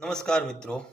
નમસ્કાર મિત્રો.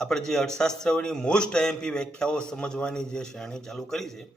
આપણે જે અર્થશાસ્ત્રની મોસ્ટ આઈએમપી વ્યાખ્યાઓ સમજવાની જે શ્રેણી ચાલુ કરી છે,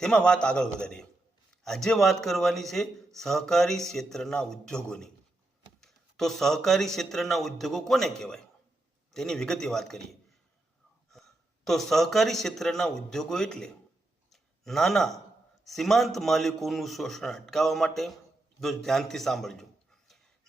તેમાં વાત આગળ વધારીએ. આજે વાત કરવાની છે સહકારી ક્ષેત્રના ઉદ્યોગોની. તો સહકારી ક્ષેત્રના ઉદ્યોગો કોને કહેવાય? તેની વિગતે વાત કરીએ. તો સહકારી ક્ષેત્રના ઉદ્યોગો એટલે નાના, સીમાંત માલિકોનું શોષણ અટકાવવા માટે, જો ધ્યાનથી સાંભળજો.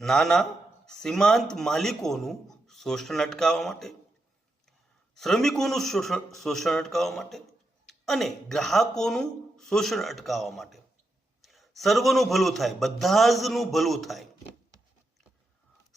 નાના સીમાંત માલિકોનું શોષણ અટકાવવા માટે, શ્રમિકોનું શોષણ અટકાવવા માટે અને ગ્રાહકોનું શોષણ અટકાવવા માટે. સર્વનું ભલું થાય બધા જનું ભલું થાય.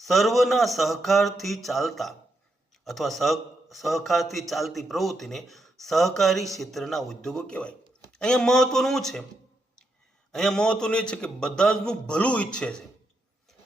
સર્વના સહકારથી ચાલતા અથવા સહ, સહકારથી ચાલતી પ્રવૃત્તિને સહકારી ક્ષેત્રના ઉદ્યોગો કહેવાય. અહીંયા મહત્વનું છે, અહીંયા મહત્વનું એ છે કે બધા જનું ભલું ઈચ્છે છે.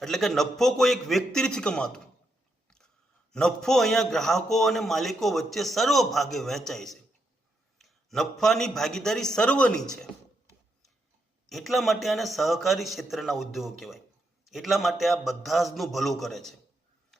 એટલે કે નફો કોઈ એક વ્યક્તિ નથી કમાતો. નફો અહીંયા ગ્રાહકો અને માલિકો વચ્ચે સર્વ ભાગે વહેંચાય છે. નફાની ભાગીદારી સર્વની છે. એટલા માટે આને સહકારી ક્ષેત્રના ઉદ્યોગો કહેવાય. એટલા માટે આ બધા જનું ભલું કરે છે.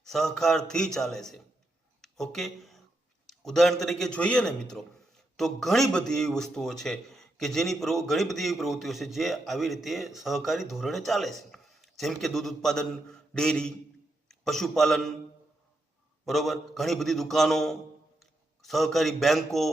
સહકારથી ચાલે છે. ઓકે? ઉદાહરણ તરીકે જોઈએ ને મિત્રો, તો ઘણી બધી એવી વસ્તુઓ છે કે જેની ઘણી બધી એવી પ્રવૃત્તિઓ છે જે આવી રીતે સહકારી ધોરણે ચાલે છે. જેમ કે દૂધ ઉત્પાદન, ડેરી, પશુપાલન, બરોબર? ઘણી બધી દુકાનો, સહકારી બેંકો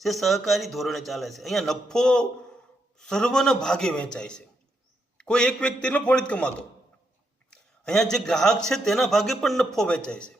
જે સહકારી ધોરણે ચાલે છે. અહીંયા નફો સર્વના ભાગે વહેંચાય છે. કોઈ એક વ્યક્તિ નફો નથી કમાતો. અહીંયા જે ગ્રાહક છે તેના ભાગે પણ નફો વહેંચાય છે.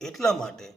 એટલા માટે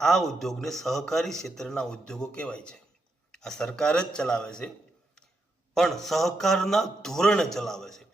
આ ઉદ્યોગને સહકારી ક્ષેત્રના ઉદ્યોગો કહેવાય છે. આ સરકાર જ ચલાવે છે, પણ સહકારના ધોરણે ચલાવે છે.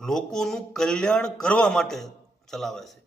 લોકોનું કલ્યાણ કરવા માટે ચલાવે છે.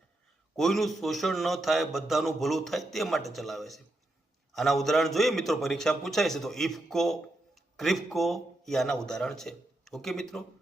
કોઈનું શોષણ ન થાય, બધાનું ભલું થાય તે માટે ચલાવે છે. આના ઉદાહરણ જોઈએ, મિત્રો, પરીક્ષા પૂછાય છે તો ઇફકો ક્રિફકો એ આના ઉદાહરણ છે. ઓકે, મિત્રો?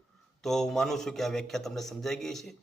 તો હું માનું છું કે આ વ્યાખ્યા તમને સમજાઈ ગઈ છે.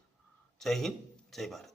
જય હિન્દ, જય ભારત.